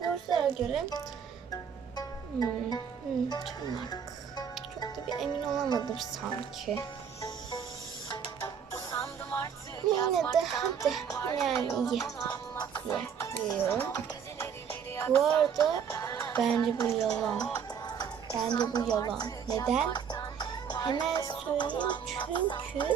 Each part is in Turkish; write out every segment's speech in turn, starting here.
Borsalara göre hmm, hmm, tırnak. Çok da bir emin olamadım sanki. Yine de hadi yani iyi diye diyorum. Bu arada bence bu yalan. Bence bu yalan. Neden? Hemen söyleyeyim çünkü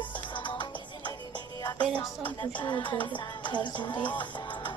ben aslan burcuyum böyle tarzındayım.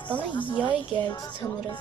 Bana yay geldi sanırım.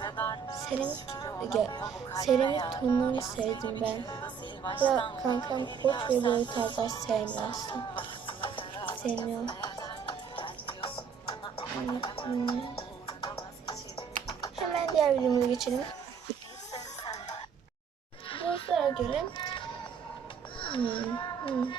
Seramik, seramik tonlarını sevdim ben. Ve kankam koç ve böyle tarzlar sevmiyor aslında. Sevmiyor. Hmm. Hemen diğer videomuza geçelim. Dostlara göre hmm, hmm.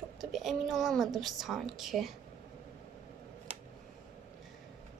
Çok da bir emin olamadım sanki.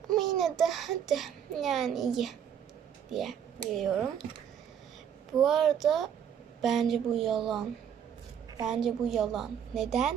Ama yine de hadi yani iyi diye biliyorum. Bu arada bence bu yalan. Bence bu yalan. Neden?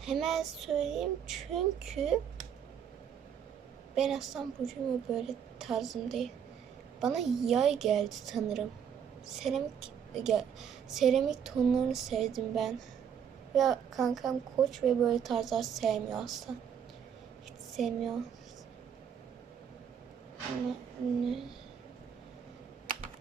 Hemen söyleyeyim çünkü ben aslan burcuyum ve böyle tarzındayım. Bana yay geldi sanırım. Seramik seramik tonlarını sevdim ben. Ve kankam koç ve böyle tarzlar sevmiyor asla. Hiç sevmiyor.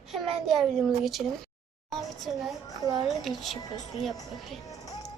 Hemen diğer videomuza geçelim. Mavi tırnaklarla geçiş yapıyorsun. Yap bakayım.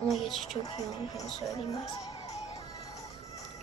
Ama geçiş çok iyi olmuş. Ben söyleyeyim ben sana.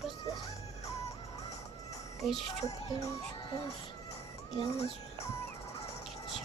Burası. Geçiş çok güzel olmuş. Biliyor musun? İnanılmaz ya. Geçiş.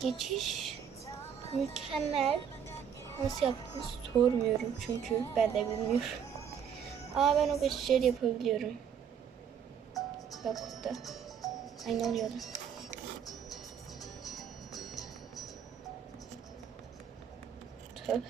Geçiş mükemmel. Nasıl yaptığını sormuyorum çünkü ben de bilmiyorum. Aa ben o geçişleri yapabiliyorum. Bak burada. Ay ne oluyordu? Tövbe.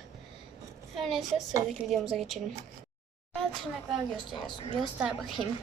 Her neyse sıradaki videomuza geçelim. Ben tırnaklar gösteriyorsun. Göster bakayım.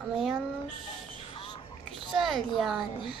Ama yalnız güzel yani.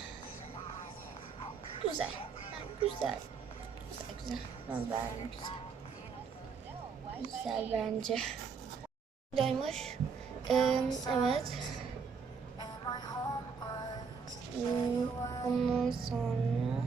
Güzel. Yani güzel. Güzel güzel. Ben beğendim güzel. Güzel bence. Videoymuş. Evet. Hmm, Ondan sonra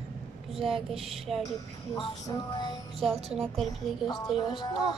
güzel geçişler yapıyorsun. Güzel tırnakları bize gösteriyorsun. Oh.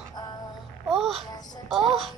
Oh. Oh.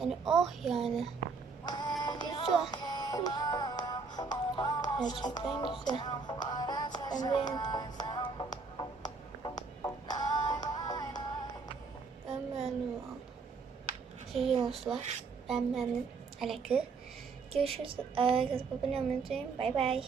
Yani oh yani. Güzel. Gerçekten güzel. Ben beğendim. Sevgili dostlar. Ben beğendim. Alakalı. Görüşürüz. Ee, Kızım abone olmayı unutmayın. Bay bay.